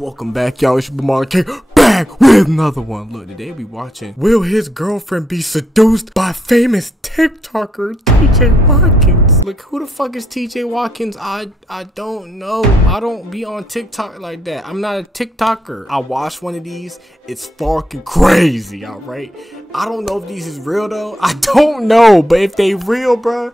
welcome back, y'all. It's your Marland King back with another one. Look, today we watching Will his girlfriend be seduced by famous TikToker TJ Watkins? Look, who the fuck is TJ Watkins? I I don't know. I don't be on TikTok like that. I'm not a TikToker. I watched one of these. It's fucking crazy, alright? I don't know if these is real though. I don't know, but if they real, bro,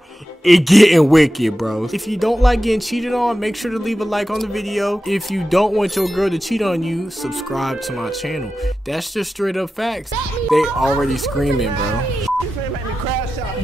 it getting wicked, bro. If you don't like getting cheated on, make sure to leave a like on the video. If you don't want your girl to cheat on you, subscribe to my channel. That's just straight up facts. They already screaming, bro.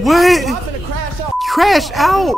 What? Crash out?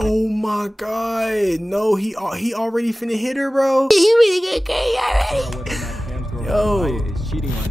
Oh my god. No, he uh, he already finna hit her, bro. He really get crazy already. Yo.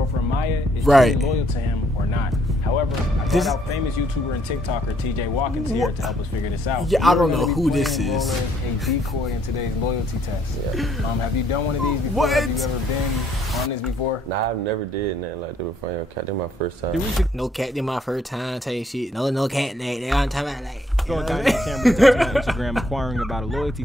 Girlfriend Maya is right. loyal to him or not. However, I this, brought out famous YouTuber and TikToker TJ Watkins here to help us figure this out. Yeah, I don't know who this is. A decoy in today's loyalty test. Yeah. Um, have you done one of these before? What? Have you ever been on this before? Nah, I've never did nothing like that before. Yo, cat, this my first time. No cat, this my first time. Tell you shit. No, no cat. They, they on time like. So a guy named Cameron on Instagram inquiring about a loyalty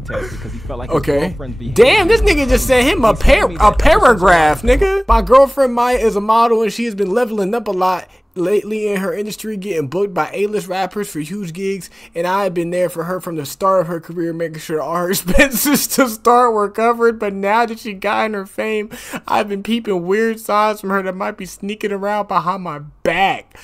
test because he felt like his okay. girlfriend's behavior. Damn, this nigga just sent him a par a paragraph, nigga. My girlfriend Maya is a model and she has been leveling up a lot lately in her industry, getting booked by A-list rappers for huge gigs, and I have been there for her from the start of her career, making sure all her expenses to start were covered. But now that she got in her fame, I've been peeping weird signs from her that might be sneaking around behind my back.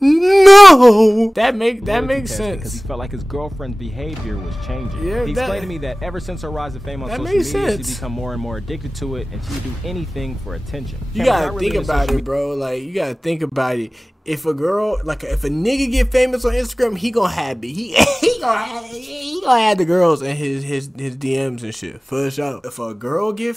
No, that make that makes sense because he felt like his girlfriend's behavior was changing. Yeah, he that, explained to me that ever since her rise of fame on social media, sense. she become more and more addicted to it, and she would do anything for attention. You gotta really think about it, bro. Like you gotta think about it. If a girl, like if a nigga get famous on Instagram, he gonna have it. He he gonna have, he gonna have the girls in his his his DMs and shit for sure. If a girl get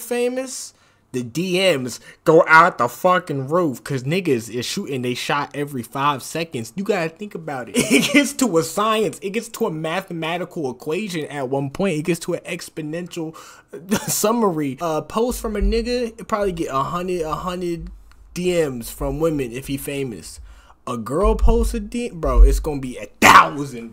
famous the DMs go out the fucking roof because niggas is shooting they shot every five seconds. You gotta think about it. It gets to a science, it gets to a mathematical equation at one point, it gets to an exponential summary. Uh, post from a nigga, it probably get a hundred, a hundred DMs from women if he famous. A girl posts a DM, bro, it's gonna be a thousand,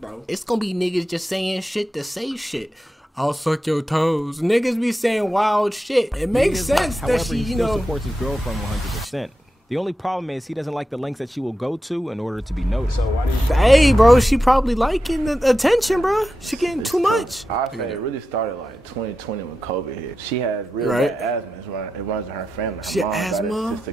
bro. It's gonna be niggas just saying shit to say shit. I'll suck your toes. Niggas be saying wild shit. It makes sense that she, you know, supports his girlfriend 100. percent The only problem is he doesn't like the lengths that she will go to in order to be noticed. So why do you? Hey, bro, she probably liking the attention, bro. She getting too much. I think it really started like 2020 when COVID hit. She has real right. bad asthma. It runs in her family. Her she mom asthma. Got it, sister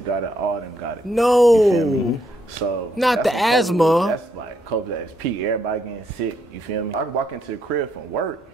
got it. All of them got it. No. So not the asthma. COVID, that's like COVID at its peak. Everybody getting sick. You feel me? I walk into the crib from work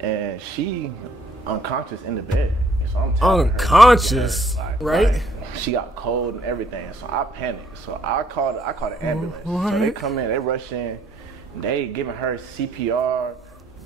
and she unconscious in the bed. So I'm unconscious, her, like, right? Like, she got cold and everything. So I panicked. So I called. I called an ambulance. What? So they come in. They rush in. They giving her CPR,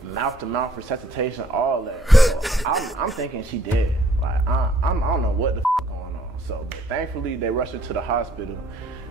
mouth to mouth resuscitation, all that. So I'm, I'm, thinking she dead. Like I, I'm, I don't know what the f- going on. So thankfully they rushed her to the hospital.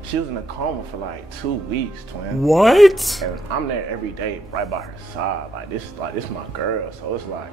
She was in a coma for like two weeks, twin. What? And I'm there every day, right by her side. Like this, like this, my girl. So it's like,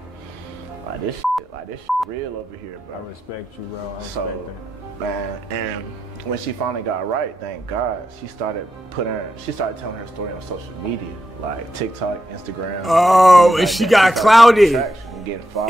like this, shit, like this, shit real over here, bro. I respect you, bro. I so, respect man, and when she finally got right, thank God, she started putting, her, she started telling her story on social media, like TikTok, Instagram. Oh, and she that. got she clouded.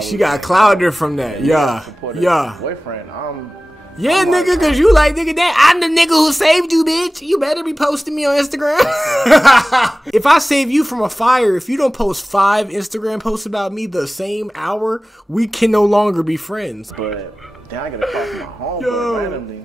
She got clouded from that. Yeah, yeah. Boyfriend, I'm yeah, I'm nigga, cause you like nigga that I'm the nigga who saved you, bitch. You better be posting me on Instagram. if I save you from a fire, if you don't post five Instagram posts about me the same hour, we can no longer be friends. But then I get a call from my homeboy randomly.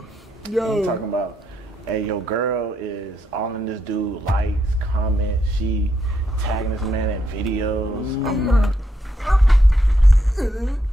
Yo, he talking about, hey, your girl is all in this dude likes, comments, she tagging this man in videos. Mm.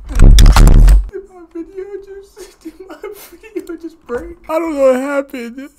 my video just did my video just break? I don't know what happened.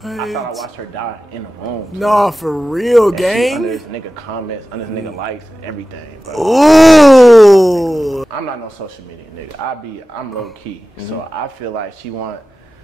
I thought I watched her die in the room. Nah, for real, gang. Under this nigga comments, under this nigga likes, everything. Bro. Ooh. I'm not no social media nigga. I be, I'm low key. Mm-hmm. So I feel like she want,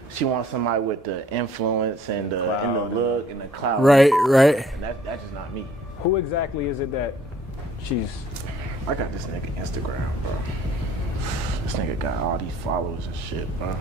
she wants somebody with the influence and the, and the look and the clout. Right, right. And that, that's just not me. Who exactly is it that she's I got this nigga Instagram, bro. This nigga got all these followers and shit, bro.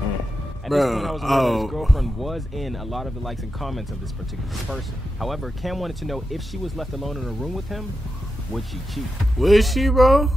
Mm. At Bro, this point, I was aware oh. that his girlfriend was in a lot of the likes and comments of this particular person. However, Cam wanted to know if she was left alone in a room with him, would she cheat? Would she, bro?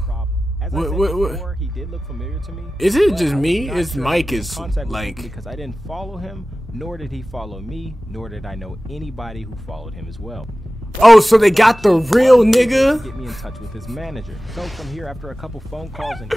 As what, I said what, before, he did look familiar to me. Is it just me? Is sure Mike is like because I didn't follow him, nor did he follow me, nor did I know anybody who followed him as well. Oh, so they got the real nigga? Get me in touch with his manager. So from here, after a couple phone calls and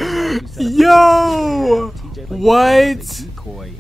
yo, what?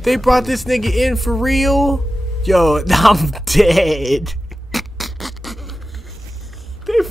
They brought this nigga in for real? Yo, I'm dead. they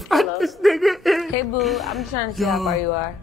brought Hello? this nigga in. Hey boo, I'm trying to see yo. how far you are.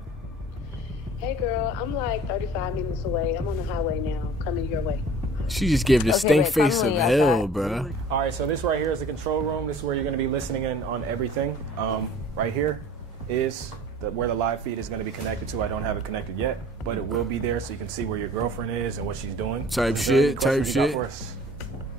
Hey girl, I'm like 35 minutes away. I'm on the highway now, coming your way. She just gave the okay, stink face of hell, bro. All right, so this right here is the control room. This is where you're going to be listening in on everything. Um, right here is the, where the live feed is going to be connected to. I don't have it connected yet, but it will be there so you can see where your girlfriend is and what she's doing. Type shit, type shit.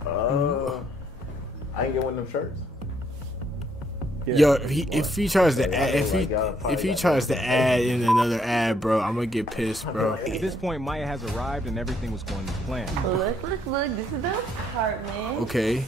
Uh, I ain't get one of them shirts. Yeah. Yo, if he if he tries to add if he if he tries to add in another ad, bro, I'm gonna get pissed, bro. At this point, Maya has arrived and everything was going to plan. Look, look, look! This is the apartment. Okay.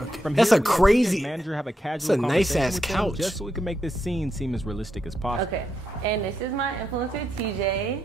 Okay. From That's a crazy. Manager have a casual. That's a nice ass couch. Just so we can make this scene seem as realistic as possible. Okay. And this is my influencer, TJ.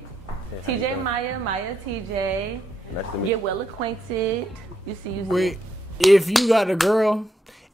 TJ Maya, Maya TJ. Nice to meet Get well acquainted. You see, you see. Wait, if you got a girl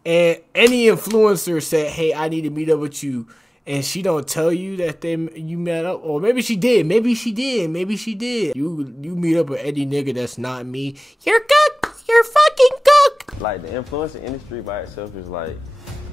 and any influencer said, "Hey, I need to meet up with you," and she don't tell you that they you met up, or maybe she did, maybe she did, maybe she did. You you meet up with any nigga that's not me, you're cook, you're fucking cook. Like the influencer industry by itself is like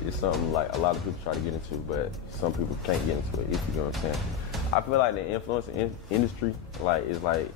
it's something like a lot of people try to get into, but some people can't get into it. If you know what I'm saying. I feel like the influencer in- industry like is like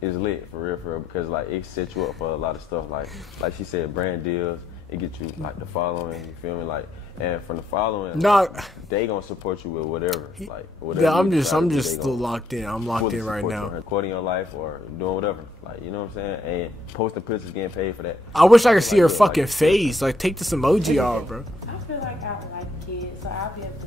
is lit for real, for real, because like it sets you up for a lot of stuff. Like like she said, brand deals it gets you like the following. You feel me? Like, and from the following, no, like, they gonna support you with whatever. Like, whatever. Yeah, I'm just, I'm just still locked in. I'm locked in right now. Recording your life or doing whatever. Like, you know what I'm saying? And posting pictures, getting paid for that. I wish I could see her fucking like, face. Like, take this emoji off, bro. I feel like I would like kids, so I'll be able to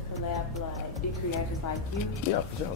collab like big creators like you. Yeah, for sure.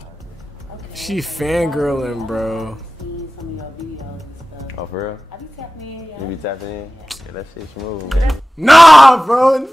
Okay. She fangirling, bro. Seen some of your videos and stuff. Oh, for real? I be tapping in. Yeah. You be tapping in? Yeah, that shit's smooth, man. Nah, bro. Nah, bro.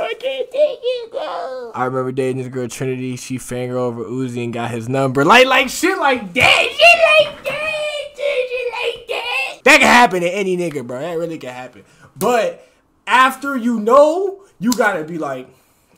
I can't take it, bro. I remember dating this girl, Trinity. She fangirl over Uzi and got his number. Like, like shit like that. Shit like that. Shit like that. That can happen to any nigga, bro. That really can happen. But after you know, you gotta be like,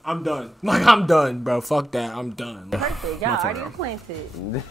I'm done. Like I'm done, bro. Fuck that. I'm done. Perfect. Y'all already acquainted.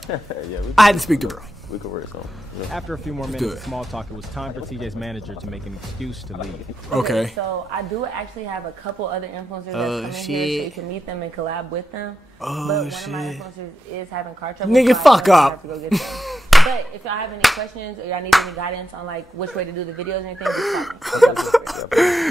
yeah, I had to speak to her. We could work something. Yeah. After a few more minutes of small talk, it was time for TJ's manager to make an excuse to leave. Okay. okay. So I do actually have a couple other influencers that uh, come in shit. here so you can meet them and collab with them. Oh, but one shit. of my influencers is having car trouble. Nigga, so fuck up. but if y'all have any questions or y'all need any guidance on like which way to do the videos or anything, just okay,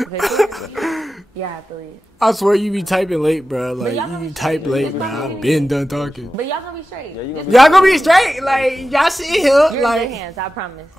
yeah, I have to leave. I swear you be typing late, bro. Like you be type late, man. I've been done talking. But y'all gonna be straight. Yeah, gonna, y'all gonna be straight. Like y'all sit here. You're like, in good hands. I promise.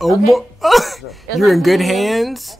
Oh, okay? you're in good hands.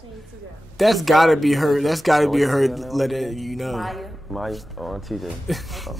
That's gotta be her. That's gotta be her letting you know. Maya on oh, TJ. Oh,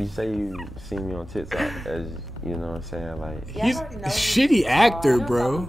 you say you see me on TikTok as you know what I'm saying like he's a shitty actor, bro.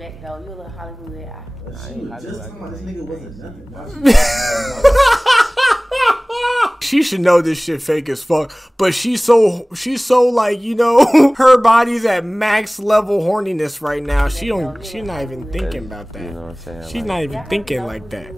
She should know this shit fake as fuck. But she's so she's so like you know her body's at max level horniness right now. She don't she's not even thinking about that. You know what I'm saying? She's not even thinking like that.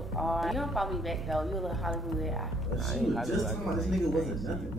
You don't follow me back though. You're a little Hollywood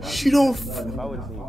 She don't. If I would have seen you,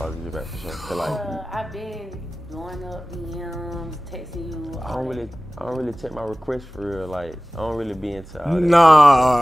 I would have back for sure. Like, uh, I've been blowing up DMs, texting you. I don't really, I don't really check my requests for real. Like, I don't really be into all that. Nah.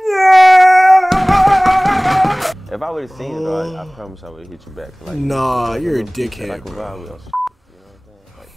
If I would have seen it, though, I, I promise I would have hit you back. Like, nah, you're a dickhead. Like, bro. you know what I'm saying? Like,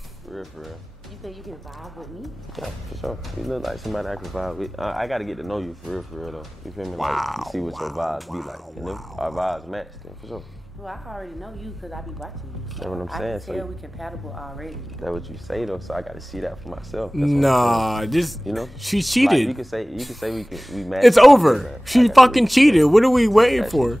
for real, for real. You think you can vibe with me? Yeah, for sure. You look like somebody I can vibe with. I, I got to get to know you for real, for real though. You feel me? Wow, like, see what wow, your vibes wow, be like. And if our vibes match, then for sure. Well, I already know you because I be watching you. So That's what I'm saying. I can tell so we compatible already. That's what you say though, so I got to see that for myself. That's nah, just you know, she cheated. Like, you can say you can say we can we match. It's over. She fucking cheated. What are we waiting for?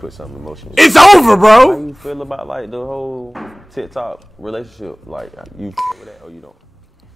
Put something emotional. It's over, bro. How you feel about like the whole TikTok relationship? Like you with that or you don't?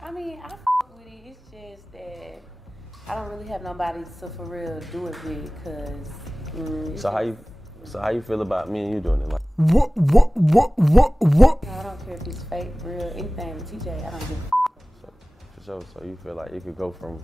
I mean, I f- with it. It's just that I don't really have nobody to for real do it with, cause. Mm, So how you, so how you feel about me and you doing it? Like, What? What? What? What? What? I don't care if it's fake, real, anything with TJ. I don't give a f- for sure. So you feel like it could go from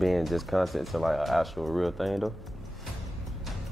being just content to like an actual real thing though?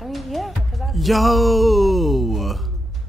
I mean, yeah, because I Yo.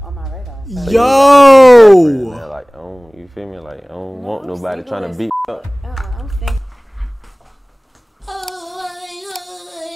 on my radar. So, Man, Yo. like I don't, you feel me? Like I don't No, want I'm nobody trying to beat up. uh-uh, I'm single.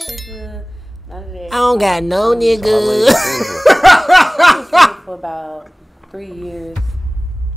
Nigga, None of that. I don't got no How long you nigga. been single for? I was single for about three years.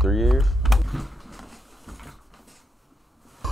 Three years.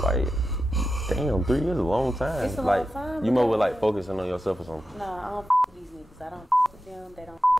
Like, damn, three years is a long time. It's a long like, time, you more with like focusing on yourself or something. No, I don't f- with these niggas. I don't f- with them. They don't f- with me.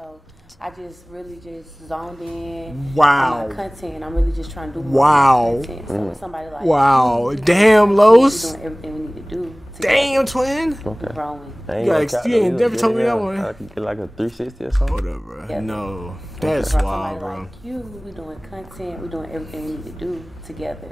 So I just really just zoned in Wow. on my content. I'm really just trying to do more Wow. content. So with somebody like Wow. Damn, we Los. doing everything we need to do. To Damn, twin. Okay. growing. Ain't You gonna gotta- cap you ain't never told me that one. I could get like a 360 or something. Whatever. Yeah. No. That's wild, bro. like you, we doing content. We doing everything we need to do together.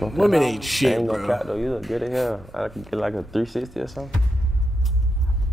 Okay. Women ain't I shit, ain't gonna bro. cap though. You look good as hell. I could get like a 360 or something.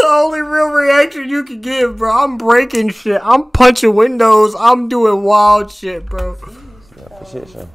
the only real reaction you can give, bro. I'm breaking shit. I'm punching windows. I'm doing wild shit, bro. Yeah, for shit, sure.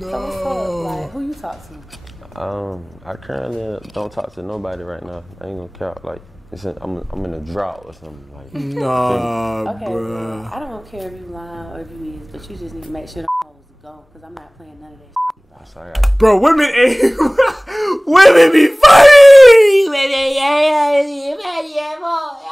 So what's up? Like, who you talk to? Um, I currently don't talk to nobody right now. I ain't gonna count. Like, it's in, I'm I'm in a drought or something. Like, Nah, Okay, bro. well, I don't care if you lying or if you is, but you just need to make sure the hoes go, because I'm not playing none of that shit. so I Bro, women ain't. women be funny.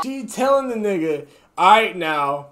She telling the nigga, all right now,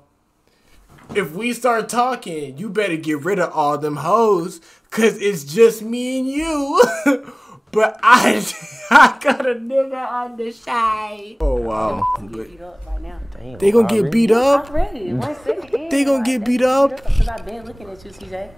if we start talking, you better get rid of all them hoes, cause it's just me and you. but I, I got a nigga on the side. Oh wow. I'm getting beat up right damn. They gonna get beat up. I'm ready. One second. in, They gonna get beat up? Because I've been looking at you, TJ.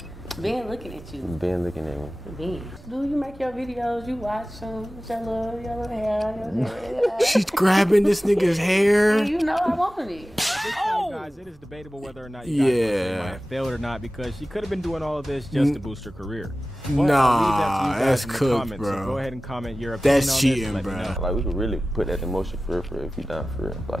Been looking at you. Been looking at me. Been. Do you make your videos? You watch them with your little, your little mm. hair, your hair. She's grabbing this nigga's hair. You know I wanted it. You oh! guys, it is debatable whether or not you Yeah. she might have failed or not because she could have been doing all of this just to boost her career. But Nah, that to you guys that's in cooked, comments, bro. So go ahead and comment your opinion That's on cheating, this. Let me bro. Like we could really put that in motion for real, for real, if you down for real. Like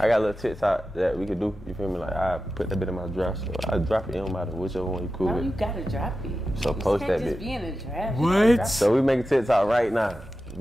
I got a little TikTok that we could do. You feel me? Like I put that bit in my draft, so I drop it. It don't matter whichever one you cool No, you gotta drop it. So You post can't that just bit. be in a draft. What? So we make a TikTok right now.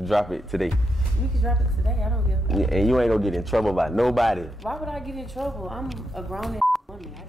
Drop it today, it. We can drop it today. I don't give a Yeah, and you ain't gonna get in trouble by nobody. Why would I get in trouble? I'm a grown ass woman. I-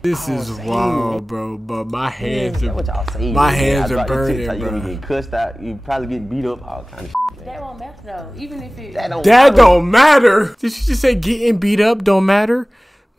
This oh, is wild, bro. But my hands That's are. what y'all saying. My hands I are burning, TikTok, You bro. gonna get cussed out. You probably get beat up. All kind of. Shit, that won't matter though. Even if it. That don't. That don't matter. Did she just say getting beat up don't matter?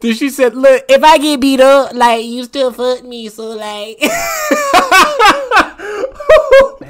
Did she said, look, if I get beat up, like you still fuck me, so like.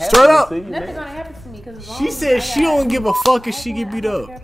Straight up. To you, man. Nothing's gonna happen to me because She said she don't give a fuck if she get beat I don't up.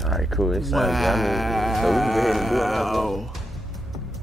Care about nothing else, and I don't got nobody, so I don't care. All right, cool. It sounds good. I mean, so we can go ahead and do it now. bro. Wow.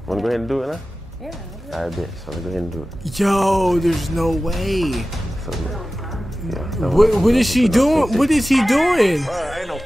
Wanna go ahead and do it now? Yeah. All right, bet. So let's go ahead and do it. Yo, there's no way. So, yeah. that What, what is she doing? What is he doing? no.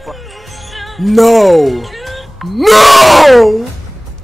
No. No.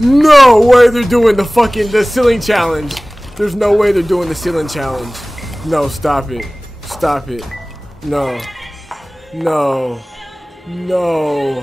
No way they're doing the fucking the ceiling challenge. There's no way they're doing the ceiling challenge. No, stop it. Stop it. No. No. No.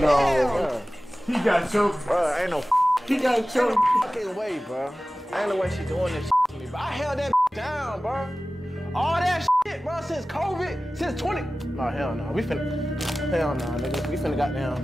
No. He got choked. Bro, ain't no He got choked. fucking way, bro. Ain't no way she doing this to me. But I held that down, bro. All that shit, bro, since COVID, since 20. No, hell no. We finna. Hell no, nigga. We finna goddamn.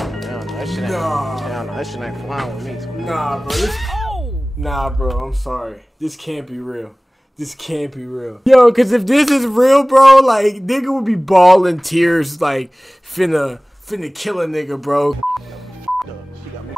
Oh, hell no. That shit ain't. Nah. Hell no. That shit ain't flying with me. Nah, bro. This, oh! Nah, bro. I'm sorry. This can't be real. This can't be real. Yo, cause if this is real, bro, like nigga would be bawling tears, like finna finna kill a nigga, bro. She got me.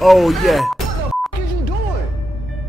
Oh yeah. What the f is you doing?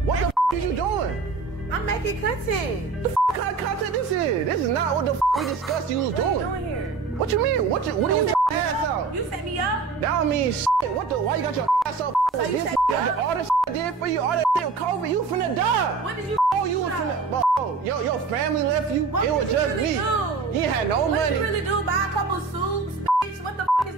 What the f is you doing? I'm making content. The f- kind of content this is? This is not what the f- we discussed you was What you doing. What you mean? What you what do you ass out? You set me up? That don't mean shit. What the? Why you got your ass up? So you This all the shit I did for you, all that shit with COVID, you finna die. What did you Oh, you was finna. Bro, oh, your your family left you. What it was you just really me. do? You had no What money. did you really do? Buy a couple suits, bitch? What the f is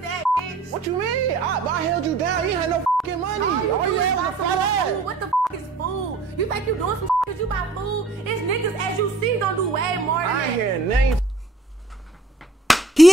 that, bitch? What you mean? I, I held you down. You had no fucking money. All you All you had was a fat ass. food. What the f is food? You think you doing some cause you buy food? It's niggas as you see don't do way more than I ain't that. hearing nothing. He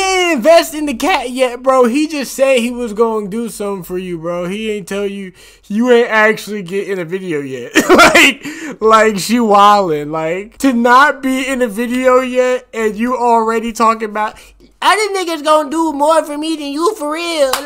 ain't invest in the cat yet, bro. He just said he was gonna do something for you, bro. He ain't tell you you ain't actually get in a video yet. like, like she wildin'. Like to not be in a video yet, and you already talking about I other niggas gonna do more for me than you for real.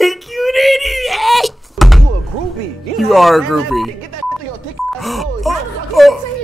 Like you didn't. You a groupie. You know are a groupie. Get that your thick ass nose. I was a Oh. oh.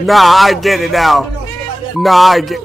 Nah, I get it now. Nah, I get.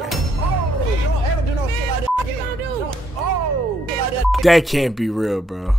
That can't be real, bro.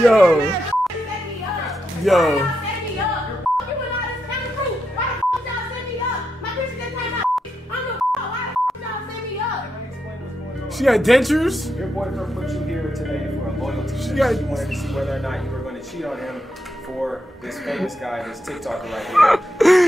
Yo. Yo. Why y'all set me up? You and all this kangaroo. Why the f y'all set me up? My bitch just came out. I'm the f Why the f y'all set me up? Let me explain what's going on. She got dentures. Your boyfriend put you here today for a loyalty test. got- You wanted to see whether or not you were going to cheat on him for this famous guy, this TikToker right here.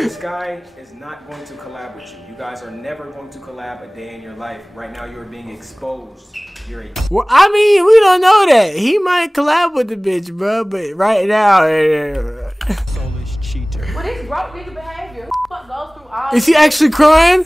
This guy is not going to collab with you. You guys are never going to collab a day in your life. Right now, you are being exposed. You're a Well, I mean, we don't know that. He might collab with the bitch, bro. But right now, uh, soulless cheater. Well, this broke nigga behavior. Who fuck goes through all is he actually crying?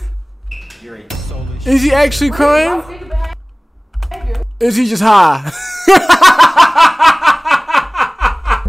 You're a soulless Is he actually crying? broke nigga behavior? Is he just high?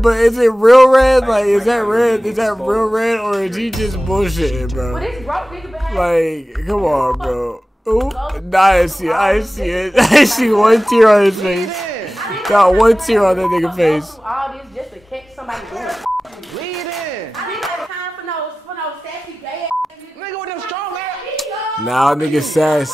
but is it real red? Like, is that red? Is that real red, or is he just bullshitting, bro? this broke. Like, come on, bro. Ooh, nah, I see it. I see it. I see one tear on his face. Got one tear on that nigga face. through all this just to catch somebody doing it. Lead in. I didn't have time for no, for no sassy gay ass niggas. Nigga with them. Now nigga sassy.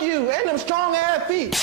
You and them strong ass feet.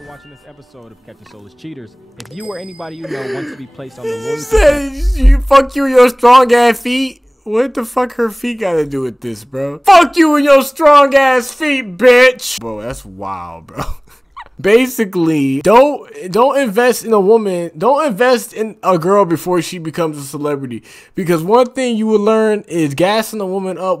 Watching this episode of Catching Soulless Cheaters. If you or anybody you know wants to be placed on the loyalty Say you fuck you and your strong ass feet. What the fuck her feet got to do with this, bro? Fuck you and your strong ass feet, bitch. Bro, that's wild, bro. Basically, don't don't invest in a woman. Don't invest in a girl before she becomes a celebrity. Because one thing you will learn is gassing a woman up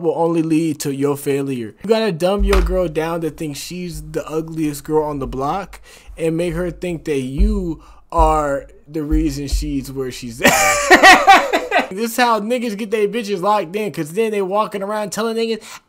will only lead to your failure. You gotta dumb your girl down to think she's the ugliest girl on the block and make her think that you are the reason she's where she's at. this is how niggas get their bitches locked in, cause then they walking around telling niggas,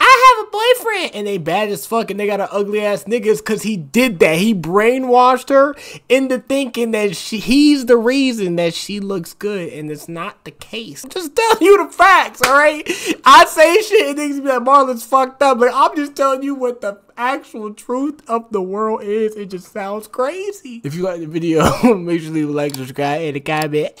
have a boyfriend, and they bad as fuck, and they got an ugly ass niggas, cause he did that. He brainwashed her into thinking that she, he's the reason that she looks good, and it's not the case. I'm just telling you the facts, all right? I say shit, and niggas be like, Marland's fucked up, but I'm just telling you what the actual truth of the world is. It just sounds crazy. If you like the video, make sure you leave a like, subscribe, and a comment.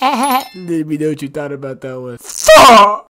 Let me know what you thought about that one. Fuck!